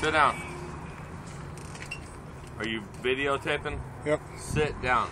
Sit down. Are you videotaping? Yep. Sit down.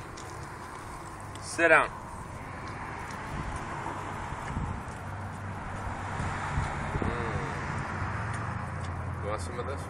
Sit down. Mm. You want some of this?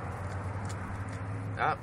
Yeah.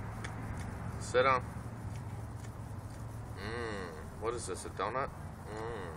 Sit down. Mmm. What is this? A donut? Mmm.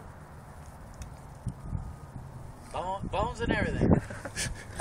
Bone, bones and everything.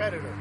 Predator.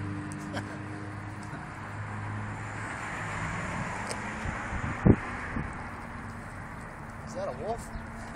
Is that a wolf?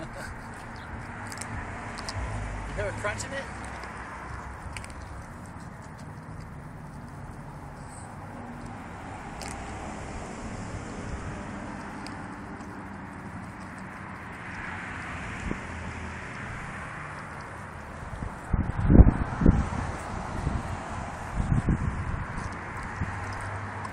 you hear it crunching it?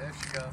There she goes.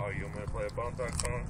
Oh, you want me to play a bone on song?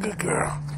Good girl.